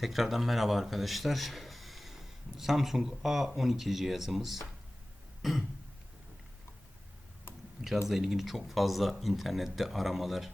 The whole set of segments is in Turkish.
Tekrardan merhaba arkadaşlar. Samsung A12 cihazımız. Cihazla ilgili çok fazla internette aramalar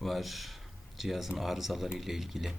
var. Cihazın arızaları ile ilgili.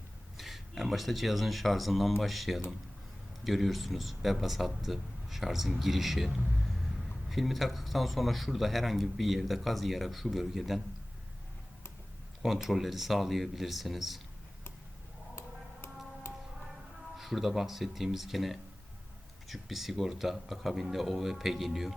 En başta cihazın şarjından başlayalım. Görüyorsunuz web hattı, şarjın girişi. Filmi taktıktan sonra şurada herhangi bir yerde kazıyarak şu bölgeden kontrolleri sağlayabilirsiniz. Şurada bahsettiğimiz gene küçük bir sigorta akabinde OVP geliyor.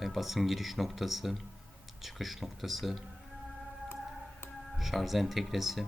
Ve basın giriş noktası, çıkış noktası, şarj entegresi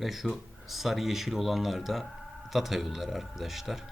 ve şu sarı yeşil olanlar da data yolları arkadaşlar.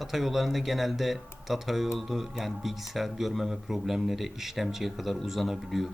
Data yollarında genelde data yolu yani bilgisayar görmeme problemleri işlemciye kadar uzanabiliyor.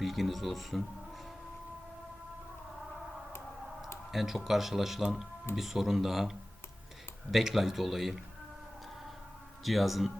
Bilginiz olsun. En çok karşılaşılan bir sorun daha backlight olayı. Cihazın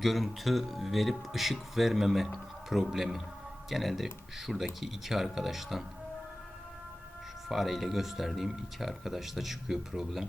görüntü verip ışık vermeme problemi. Genelde şuradaki iki arkadaştan şu fareyle gösterdiğim iki arkadaşta çıkıyor problem.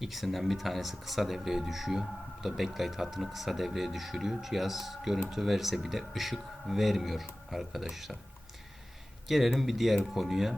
İkisinden bir tanesi kısa devreye düşüyor. Bu da backlight hattını kısa devreye düşürüyor. Cihaz görüntü verse bile ışık vermiyor arkadaşlar. Gelelim bir diğer konuya.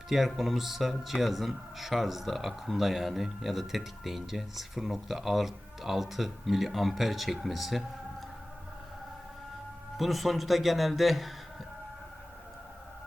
Bir diğer konumuzsa cihazın şarjda, akımda yani ya da tetikleyince 0.6 miliamper çekmesi. Bunun sonucu da genelde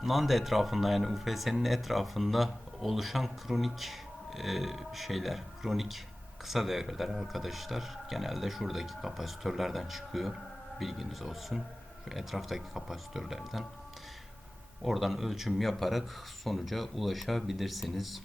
NAND etrafında yani UFS'nin etrafında oluşan kronik e, şeyler, kronik kısa devreler arkadaşlar. Genelde şuradaki kapasitörlerden çıkıyor. Bilginiz olsun. Şu etraftaki kapasitörlerden. Oradan ölçüm yaparak sonuca ulaşabilirsiniz.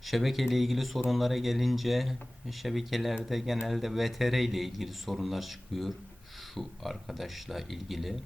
Şebeke ile ilgili sorunlara gelince şebekelerde genelde VTR ile ilgili sorunlar çıkıyor. Şu arkadaşla ilgili.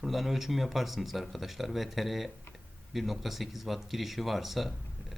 Şuradan ölçüm yaparsınız arkadaşlar. VTR 1.8 watt girişi varsa e,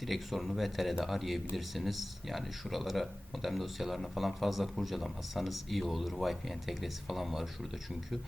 direkt sorunu VTR'de arayabilirsiniz. Yani şuralara modem dosyalarına falan fazla kurcalamazsanız iyi olur. Wi-Fi entegresi falan var şurada çünkü.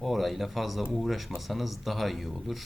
Orayla fazla uğraşmasanız daha iyi olur.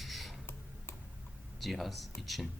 Cihaz için.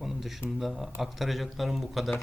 Onun dışında aktaracaklarım bu kadar.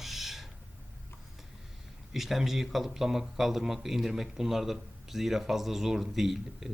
İşlemciyi kalıplamak, kaldırmak, indirmek bunlar da zira fazla zor değil. Ee,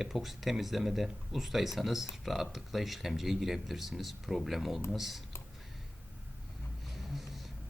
epoksi temizlemede ustaysanız rahatlıkla işlemciye girebilirsiniz. Problem olmaz.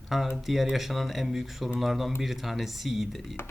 Ha, diğer yaşanan en büyük sorunlardan bir tanesi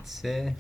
ise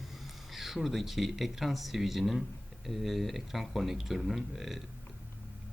şuradaki ekran switch'inin e, ekran konektörünün e,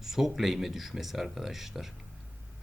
soğuk lehime düşmesi arkadaşlar.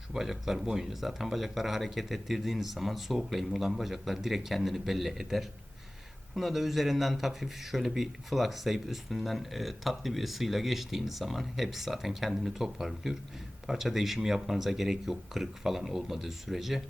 Şu bacaklar boyunca zaten bacakları hareket ettirdiğiniz zaman soğuk lehim olan bacaklar direkt kendini belli eder. Buna da üzerinden hafif şöyle bir fluxlayıp üstünden e, tatlı bir ısıyla geçtiğiniz zaman hepsi zaten kendini toparlıyor. Parça değişimi yapmanıza gerek yok kırık falan olmadığı sürece.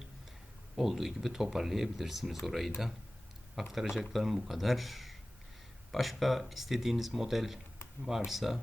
Olduğu gibi toparlayabilirsiniz orayı da. Aktaracaklarım bu kadar. Başka istediğiniz model varsa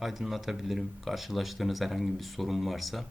aydınlatabilirim. Karşılaştığınız herhangi bir sorun varsa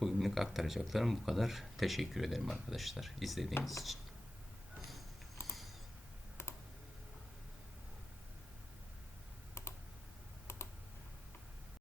bugünlük aktaracaklarım bu kadar. Teşekkür ederim arkadaşlar izlediğiniz için.